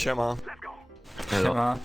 Siema. Siema.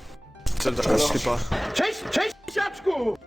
Co taka slipa? Cześć, cześć, siaczku!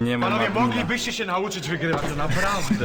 Nie ma Panowie, moglibyście się nauczyć wygrywać, to naprawdę.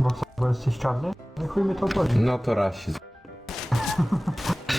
Bo co, bo jesteś czarny? No chuj mnie to obchodzi. No to rasizm.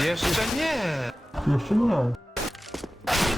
Jeszcze nie. Jeszcze nie.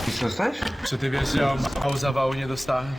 I co stać? Czy ty wiesz, że ja mało zawału nie dostałem?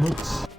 Nic.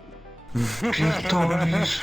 Pierdolisz.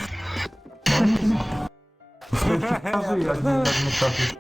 Jak nie, trafisz.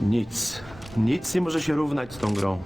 Nic. Nic nie może się równać z tą grą.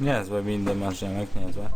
Niezłe windy masz, ziomek, niezłe.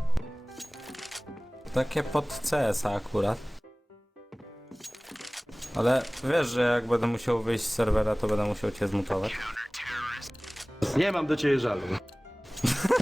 Takie pod CS akurat. Ale wiesz, że jak będę musiał wyjść z serwera, to będę musiał cię zmutować. Nie mam do ciebie żalu.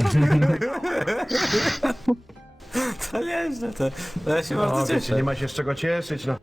To nieźle, to, to ja się No, bardzo wiecie, cieszę. nie ma się z czego cieszyć, no.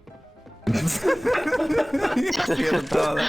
Pierdolę.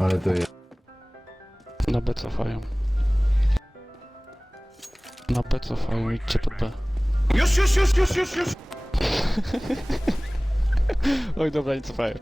Ale to jest. Na B cofają. Na B cofają, idźcie pod B. Już, już, już, już, już, już! Oj dobra, nie cofają.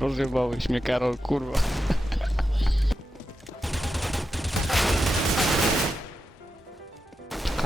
Rozjebałeś mnie Karol, kurwa.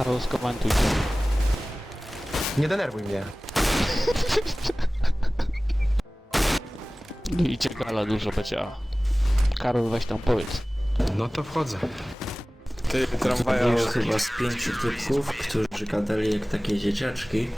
Karol, skomentuj to. Nie denerwuj mnie. Idzie gala dużo będzie. a. Karol, weź tam powiedz. No to wchodzę. Ty, tramwaja. Było chyba z pięciu typków, którzy gadali jak takie dzieciaczki.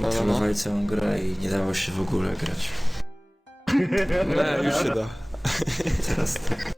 No, no, no. Całą grę i nie dało się w ogóle grać. Nie, już się da. Teraz tak.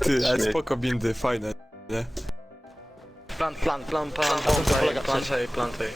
Ty, ale spoko bindy, fajne. Nie? Plan, plan, plan, plan, plantaj, plantaj, plantaj.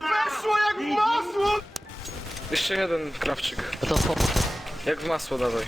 Weszło jak w masło! Jeszcze jeden krawczyk. To. Jak w masło dawaj.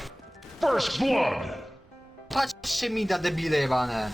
Patrzcie mi da debile jebane.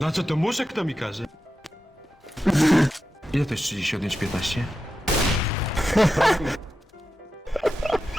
No co, to muszę? Kto mi każe? Ile to jest 30 odjąć 15?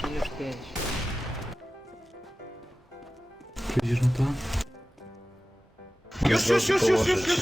Minus 5. Widzisz mu to? Już, już, już, już, już, już!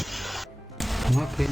Łapy.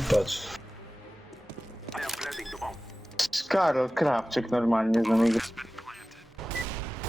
Karol Krawczyk normalnie z nami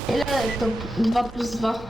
Ile to 2 plus 2?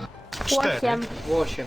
Cztery. 8. 8.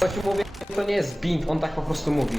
Choć mówię, to nie jest bint, on tak po prostu mówi.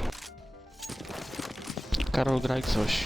Karol, graj coś.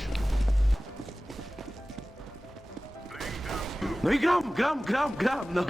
No i gram, gram, gram, gram, no.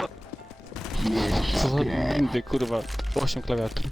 Co za windy, kurwa. 8 klawiatur.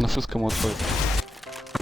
Na wszystko mu odpowiem.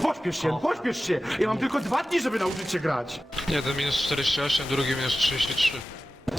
Pośpiesz się, pośpiesz się! Ja mam tylko dwa dni, żeby nauczyć się grać! Jeden minus 48, drugi minus 33.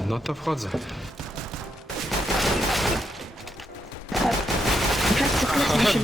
No to wchodzę.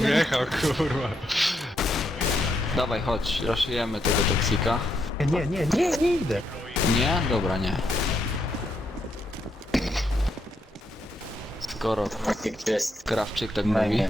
Wjechał, kurwa. Dawaj, chodź, raszujemy tego toksika. Nie, nie, nie, nie idę. Nie? Dobra, nie. Skoro Krawczyk tak mówi.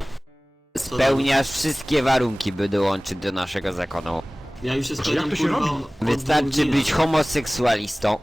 Spełniasz wszystkie warunki, by dołączyć do naszego zakonu. Ja już się Jak to się robi? Wystarczy być homoseksualistą.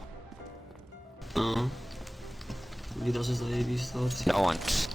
No. Widać, że zajebista opcja. Dołącz.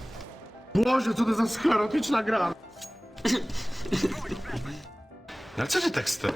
Boże, co to za sclerotyczna gra! Ale co ty tak stoisz?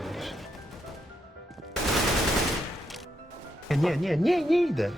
Nie, nie, nie, nie idę.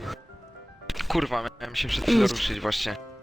Kurwa, miałem się przed chwilą ruszyć właśnie.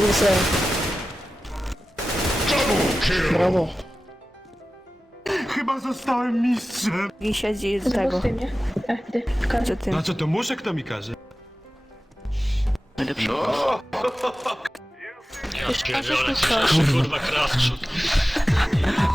Stronie. Brawo. Chyba zostałem mistrzem. I siedzi z tego. Za tym. No co, to muszę? Kto mi każe?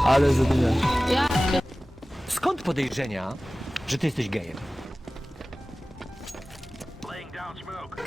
Ale zadymiam. Skąd podejrzenia, że ty jesteś gejem?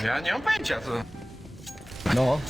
Ja nie mam pojęcia, to... No.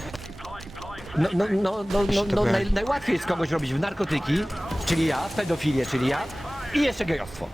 No, no, no, no, no, no naj, najłatwiej jest kogoś robić w narkotyki, czyli ja, pedofilię, czyli ja i jeszcze gejostwo.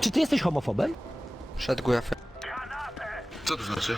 Czy ty jesteś homofobem? Szedł gujafę. Co to znaczy?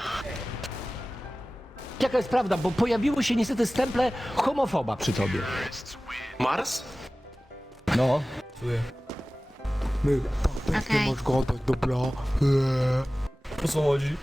Jaka jest prawda, bo pojawiły się niestety stemple homofoba przy tobie. Mars? No. Okej. gadać, dobra. O co chodzi?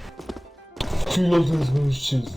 Chwila, to jest mężczyzna,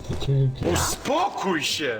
to Uspokój się!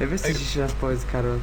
Wiesz co ci się raz powiedz, Karol?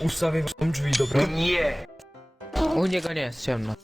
Ustawię wam drzwi, dobra? Nie! U niego nie jest ciemno.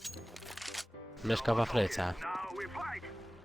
Mieszka w Afryce.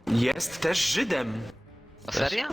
Jest też Żydem. Serio?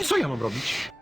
I co ja mam robić?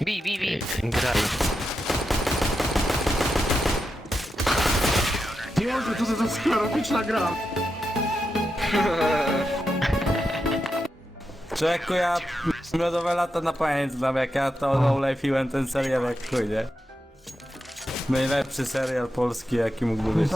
Bi, bi, bi. Graj. Nie może, to za skleropiczna gra. Człowieku, ja miodowe lata na pamięć znam, jak ja to life'iłem ten serial jak chuj, nie? Najlepszy serial polski, jaki mógłby być.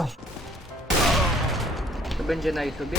To będzie na YouTubie?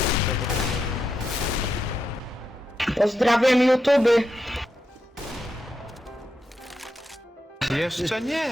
Pozdrawiam YouTube. Jeszcze nie!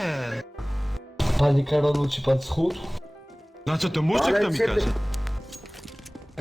Panie Karolu, ci pan schód? No co to muzyk to mi każe?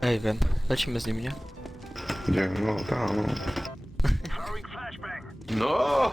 Ej, wiem. Lecimy z nim, nie? Nie, no tam. No!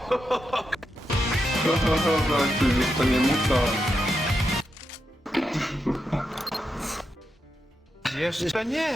To nie muta. Jeszcze nie!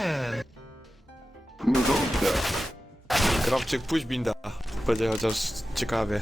No dobra. Krawczyk, puść binda. Będzie chociaż ciekawie.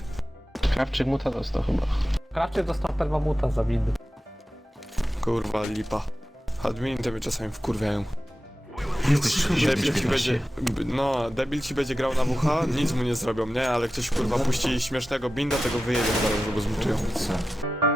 Krawczyk muta dostał chyba. Krawczyk dostał permamuta za windy. Kurwa, lipa. Admini to mnie czasami wkurwiają. Jesteś Debil ci będzie... No, debil ci będzie grał na WH, nic mu nie zrobią, nie? Ale ktoś kurwa puści śmiesznego binda, tego wyjedzie zaraz, go zmutują. Co?